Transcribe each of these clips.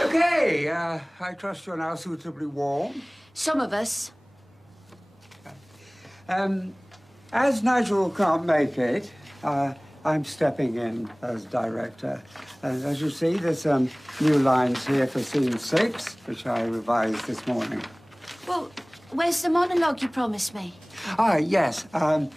Okay, uh, I trust you're now suitably warm. Some of us. Um, as Nigel can't make it, uh, I'm stepping in as director. And as you see, there's some new lines here for scene six, which I revised this morning. Well, where's the monologue you promised me? Ah, yes. Um,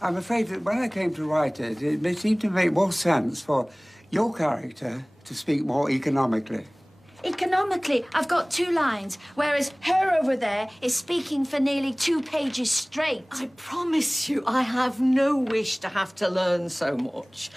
I'm afraid that when I came to write it, it seemed to make more sense for your character to speak more economically. Economically, I've got two lines, whereas her over there is speaking for nearly two pages straight. I promise you, I have no wish to have to learn so much.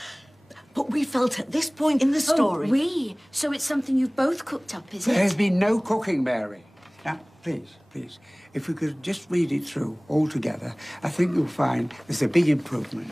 But we felt at this point in the oh, story. Oh, we? So it's something you've both cooked up, is it? There has been no cooking, Mary. Now, please, please, if we could just read it through all together, I think you'll find there's a big improvement.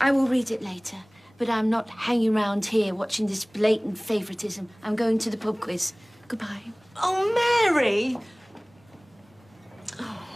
I will read it later, but I'm not hanging around here watching this blatant favoritism. I'm going to the pub quiz. Goodbye. Oh, Mary! Oh,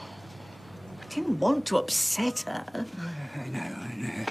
I didn't want to upset her. I know, I know.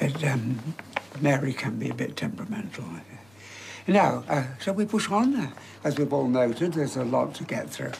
And, um, Mary can be a bit temperamental. Now, uh, shall we push on? Uh, As we've all noted, there's a lot to get through.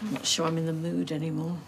I'm not sure I'm in the mood anymore.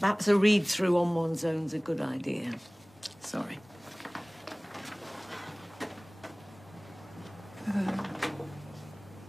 Perhaps a read through on one's own's a good idea. Sorry.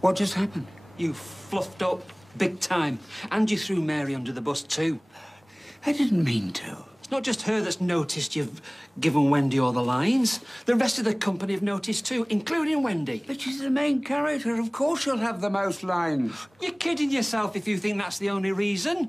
What just happened? You fluffed up big time. And you threw Mary under the bus, too. I didn't mean to. It's not just her that's noticed you've given Wendy all the lines. The rest of the company have noticed, too, including Wendy. But she's the main character. Of course she'll have the most lines. You're kidding yourself if you think that's the only reason.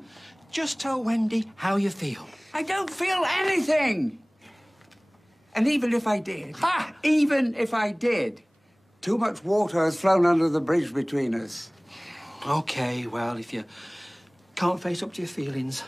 Just tell Wendy how you feel. I don't feel anything. And even if I did, Ha! even if I did, too much water has flown under the bridge between us. OK, well, if you can't face up to your feelings,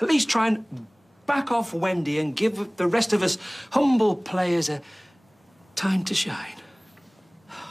at least try and back off Wendy and give the rest of us humble players a time to shine.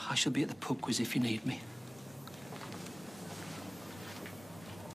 I shall be at the pub quiz if you need me.